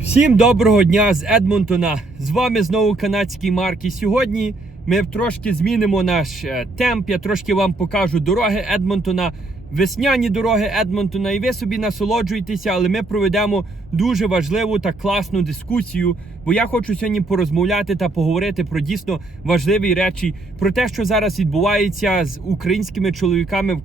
Всім доброго дня з Едмонтона. З вами знову канадський Марк. І сьогодні ми трошки змінимо наш е, темп. Я трошки вам покажу дороги Едмонтона, весняні дороги Едмонтона. І ви собі насолоджуєтеся, але ми проведемо дуже важливу та класну дискусію. Бо я хочу сьогодні порозмовляти та поговорити про дійсно важливі речі, про те, що зараз відбувається з українськими чоловіками в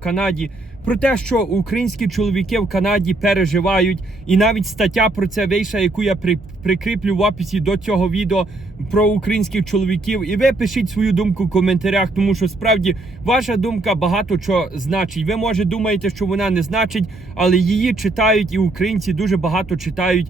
Канаді. Про те, що українські чоловіки в Канаді переживають, і навіть стаття про це вийшла, яку я при, прикріплю в описі до цього відео про українських чоловіків. І ви пишіть свою думку в коментарях, тому що справді ваша думка багато що значить. Ви може думаєте, що вона не значить, але її читають і українці дуже багато читають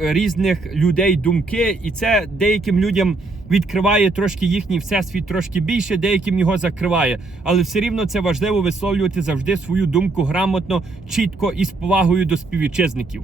різних людей думки, і це деяким людям відкриває трошки їхній всесвіт трошки більше, деяким його закриває. Але все рівно це важливо висловлювати завжди свою думку грамотно, чітко і з повагою до співвітчизників.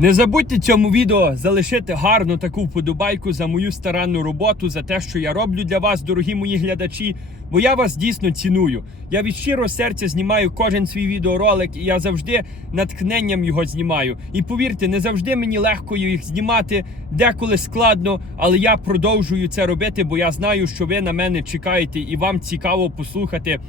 Не забудьте цьому відео залишити гарну таку вподобайку за мою старанну роботу, за те, що я роблю для вас, дорогі мої глядачі. Бо я вас дійсно ціную. Я від щирого серця знімаю кожен свій відеоролик, і я завжди натхненням його знімаю. І повірте, не завжди мені легко їх знімати, деколи складно, але я продовжую це робити, бо я знаю, що ви на мене чекаєте, і вам цікаво послухати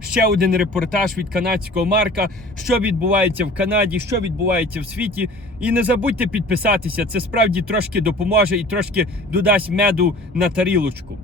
ще один репортаж від канадського Марка, що відбувається в Канаді, що відбувається в світі. І не забудьте підписатися. Це справді трошки допоможе і трошки додасть меду на тарілочку.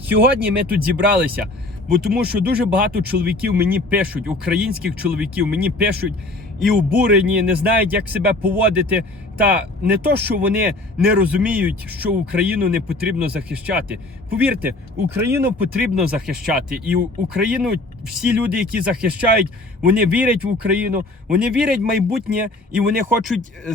Сьогодні ми тут зібралися, бо тому що дуже багато чоловіків мені пишуть, українських чоловіків мені пишуть і обурені, не знають, як себе поводити. Та не то, що вони не розуміють, що Україну не потрібно захищати. Повірте, Україну потрібно захищати, і Україну всі люди, які захищають, вони вірять в Україну, вони вірять в майбутнє і вони хочуть е,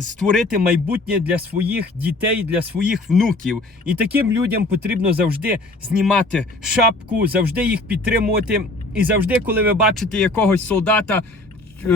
створити майбутнє для своїх дітей, для своїх внуків. І таким людям потрібно завжди знімати шапку, завжди їх підтримувати. І завжди, коли ви бачите якогось солдата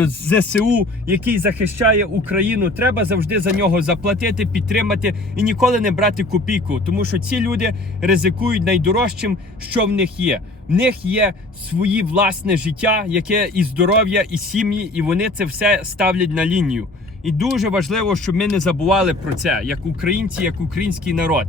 ЗСУ, який захищає Україну, треба завжди за нього заплатити, підтримати і ніколи не брати копійку, тому що ці люди ризикують найдорожчим, що в них є. В них є свої власне життя, яке і здоров'я, і сім'ї, і вони це все ставлять на лінію. І дуже важливо, щоб ми не забували про це, як українці, як український народ.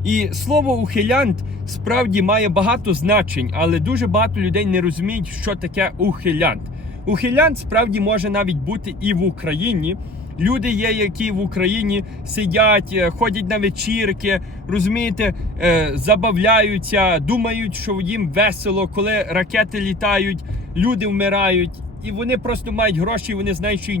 І слово ухилянт справді має багато значень, але дуже багато людей не розуміють, що таке ухилянт. Ухилянт справді може навіть бути і в Україні. Люди є, які в Україні сидять, е, ходять на вечірки, розумієте, е, забавляються, думають, що їм весело, коли ракети літають, люди вмирають. І вони просто мають гроші, і вони знають, що їх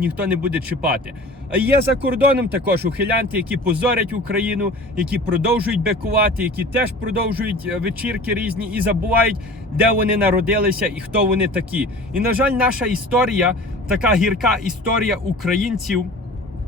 ніхто не буде чіпати. А є за кордоном також ухилянти, які позорять Україну, які продовжують бекувати, які теж продовжують е, вечірки різні і забувають, де вони народилися і хто вони такі. І на жаль, наша історія, така гірка історія українців.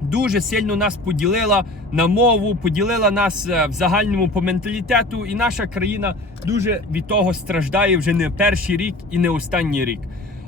Дуже сильно нас поділила на мову, поділила нас е, в загальному по менталітету, і наша країна дуже від того страждає вже не перший рік і не останній рік.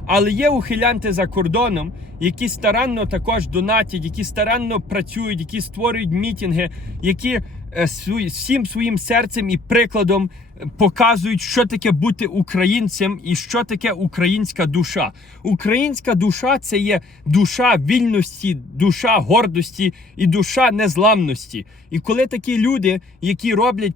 Але є ухилянти за кордоном, які старанно також донатять, які старанно працюють, які створюють мітінги, які всім своїм серцем і прикладом е, показують, що таке бути українцем і що таке українська душа. Українська душа це є душа вільності, душа гордості і душа незламності. І коли такі люди, які роблять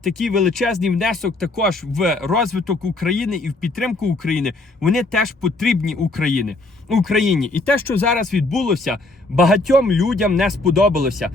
такий величезний внесок також в розвиток України і в підтримку України, вони теж потрібні Україні. Україні. І те, що зараз відбулося, багатьом людям не сподобалося.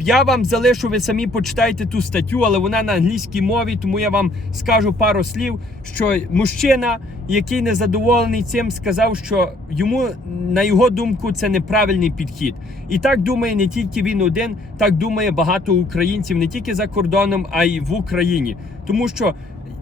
Я вам залишу, ви самі почитайте ту статтю, але вона на англійській мові, тому я вам скажу пару слів, що мужчина, який не задоволений цим, сказав, що йому, на його думку, це неправильний підхід. І так думає не тільки він один, так думає багато українців, не тільки за кордоном, а й в Україні. Тому що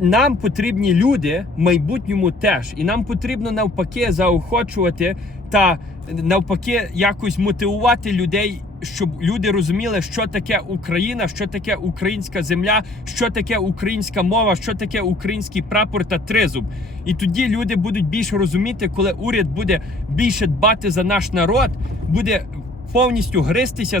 нам потрібні люди в майбутньому теж, і нам потрібно навпаки заохочувати та навпаки якось мотивувати людей, щоб люди розуміли, що таке Україна, що таке українська земля, що таке українська мова, що таке український прапор та тризуб. І тоді люди будуть більше розуміти, коли уряд буде більше дбати за наш народ, буде повністю гристися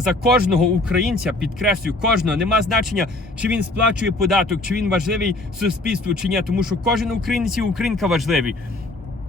за кожного українця, підкреслюю, кожного. Нема значення, чи він сплачує податок, чи він важливий суспільству, чи ні, тому що кожен українець і українка важливий.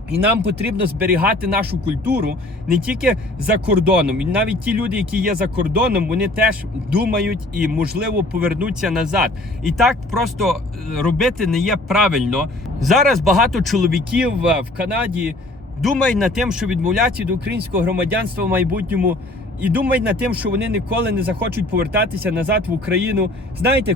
І нам потрібно зберігати нашу культуру не тільки за кордоном, і навіть ті люди, які є за кордоном, вони теж думають і можливо повернуться назад. І так просто е, робити не є правильно. Зараз багато чоловіків е, в Канаді думають над тим, що відмовляться від українського громадянства в майбутньому. І думають над тим, що вони ніколи не захочуть повертатися назад в Україну. Знаєте,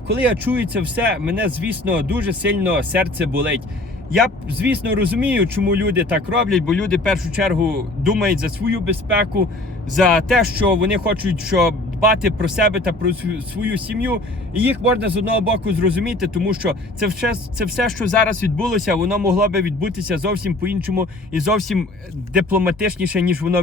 коли я чую це все, мене звісно дуже сильно серце болить. Я звісно розумію, чому люди так роблять, бо люди в першу чергу думають за свою безпеку, за те, що вони хочуть щоб дбати про себе та про свою- сім'ю. І їх можна з одного боку зрозуміти, тому що це все, це все, що зараз відбулося, воно могло би відбутися зовсім по-іншому і зовсім дипломатичніше, ніж воно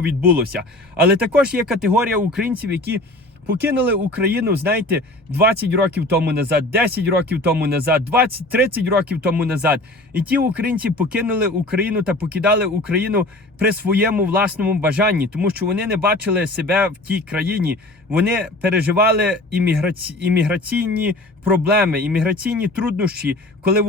відбулося. Але також є категорія українців, які покинули Україну, знаєте, 20 років тому назад, 10 років тому назад, 20, 30 років тому назад. І ті українці покинули Україну та покидали Україну при своєму власному бажанні, тому що вони не бачили себе в тій країні. Вони переживали імміграці... імміграційні проблеми, імміграційні труднощі, коли в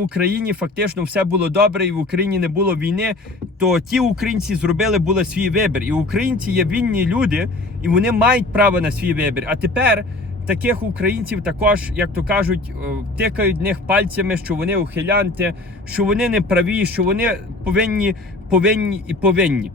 Україні фактично все було добре і в Україні не було війни. То ті українці зробили було свій вибір. І українці є вільні люди, і вони мають право на свій вибір. А тепер таких українців також, як то кажуть, е, тикають в них пальцями, що вони ухилянти, що вони не праві, що вони повинні, повинні і повинні.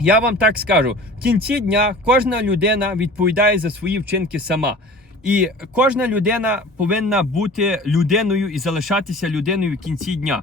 Я вам так скажу: в кінці дня кожна людина відповідає за свої вчинки сама. І кожна людина повинна бути людиною і залишатися людиною в кінці дня.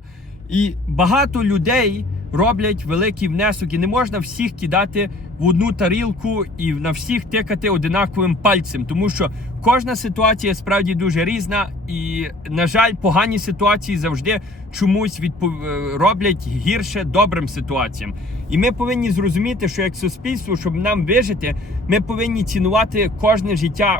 І багато людей роблять великий внесок, і не можна всіх кидати в одну тарілку і на всіх тикати одинаковим пальцем, тому що кожна ситуація справді дуже різна, і, на жаль, погані ситуації завжди чомусь відпов... е, роблять гірше добрим ситуаціям. І ми повинні зрозуміти, що як суспільство, щоб нам вижити, ми повинні цінувати кожне життя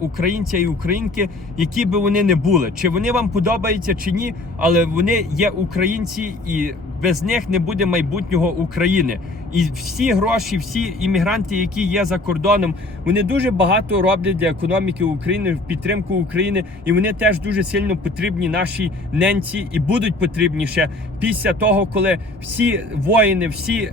українця і українки, які би вони не були. Чи вони вам подобаються, чи ні, але вони є українці і без них не буде майбутнього України. І всі гроші, всі іммігранти, які є за кордоном, вони дуже багато роблять для економіки України в підтримку України, і вони теж дуже сильно потрібні нашій ненці і будуть потрібні ще після того, коли всі воїни, всі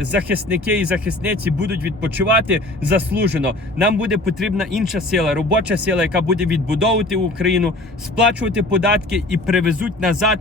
захисники і захисниці будуть відпочивати заслужено. Нам буде потрібна інша сила, робоча сила, яка буде відбудовувати Україну, сплачувати податки і привезуть назад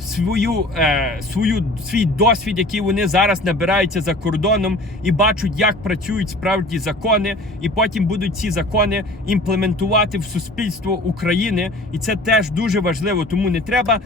свою, е, свою свій досвід, який вони зараз набираються за кордоном, і бачать, як працюють справді закони, і потім будуть ці закони імплементувати в суспільство України. І це теж дуже важливо. Тому не треба.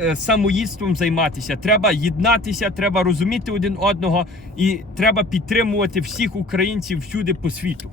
е, Самоїдством займатися, треба єднатися, треба розуміти один одного, і треба підтримувати всіх українців всюди по світу.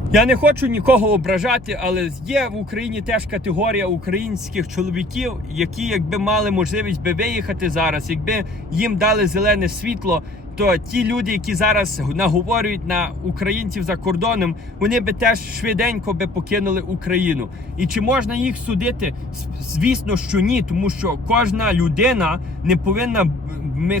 Я не хочу нікого ображати, але є в Україні теж категорія українських чоловіків, які, якби мали можливість би виїхати зараз, якби їм дали зелене світло, то ті люди, які зараз наговорюють на українців за кордоном, вони би теж швиденько би покинули Україну. І чи можна їх судити? Звісно, що ні, тому що кожна людина не повинна. Ми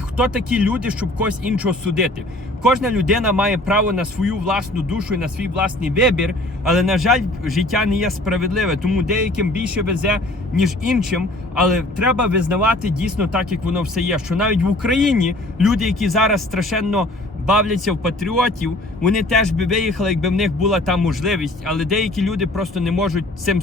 хто такі люди, щоб когось іншого судити? Кожна людина має право на свою власну душу і на свій власний вибір, але на жаль, життя не є справедливе, тому деяким більше везе, ніж іншим. Але треба визнавати дійсно так, як воно все є. Що навіть в Україні люди, які зараз страшенно бавляться в патріотів, вони теж би виїхали, якби в них була та можливість. Але деякі люди просто не можуть цим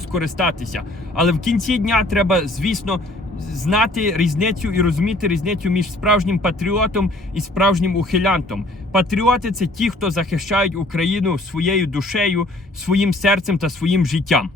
скористатися. Але в кінці дня треба, звісно. Знати різницю і розуміти різницю між справжнім патріотом і справжнім ухилянтом. Патріоти це ті, хто захищають Україну своєю душею, своїм серцем та своїм життям.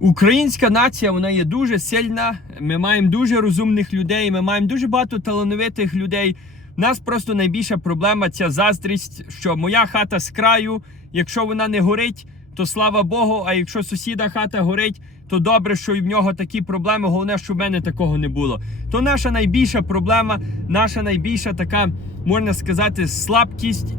Українська нація вона є дуже сильна. Ми маємо дуже розумних людей. Ми маємо дуже багато талановитих людей. Нас просто найбільша проблема ця заздрість, що моя хата з краю, якщо вона не горить, то слава Богу. А якщо сусіда хата горить, то добре, що і в нього такі проблеми. Головне, що в мене такого не було. То наша найбільша проблема, наша найбільша така, можна сказати, слабкість,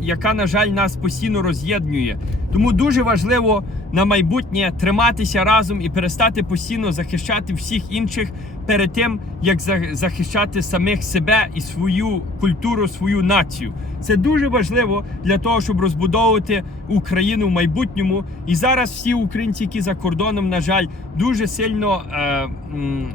яка, на жаль, нас постійно роз'єднує. Тому дуже важливо на майбутнє триматися разом і перестати постійно захищати всіх інших перед тим, як захищати самих себе і свою культуру, свою націю. Це дуже важливо для того, щоб розбудовувати Україну в майбутньому. І зараз всі українці, які за кордоном, на жаль, дуже сильно е,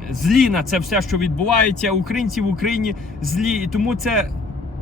злі на це все, що відбувається. Українці в Україні злі, і тому це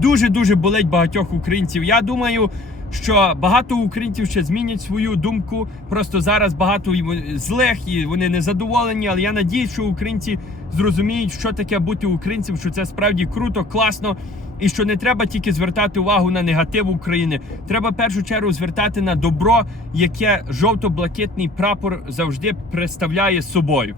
дуже дуже болить багатьох українців. Я думаю, що багато українців ще змінять свою думку. Просто зараз багато злих і вони незадоволені. Але я надіюсь, що українці зрозуміють, що таке бути українцем, що це справді круто, класно. І що не треба тільки звертати увагу на негатив України. Треба в першу чергу звертати на добро, яке жовто-блакитний прапор завжди представляє собою.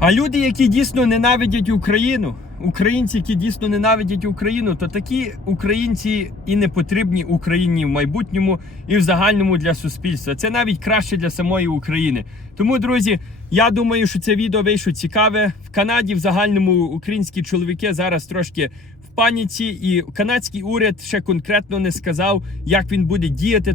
А люди, які дійсно ненавидять Україну, українці, які дійсно ненавидять Україну, то такі українці і не потрібні Україні в майбутньому і в загальному для суспільства. Це навіть краще для самої України. Тому, друзі, я думаю, що це відео вийшло цікаве. В Канаді в загальному українські чоловіки зараз трошки паніці, і канадський уряд ще конкретно не сказав, як він буде діяти,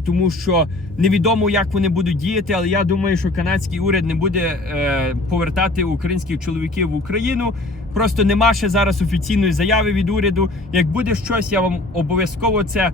тому що невідомо, як вони будуть діяти. Але я думаю, що канадський уряд не буде е, повертати українських чоловіків в Україну. Просто нема ще зараз офіційної заяви від уряду. Як буде щось, я вам обов'язково це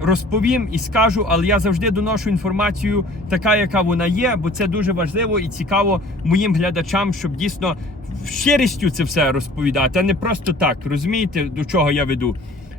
розповім і скажу, але я завжди доношу інформацію, така, яка вона є, бо це дуже важливо і цікаво моїм глядачам, щоб дійсно щирістю це все розповідати, а не просто так. Розумієте, до чого я веду.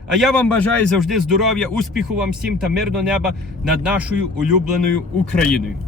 А я вам бажаю завжди здоров'я, успіху вам всім та мирного неба над нашою улюбленою Україною.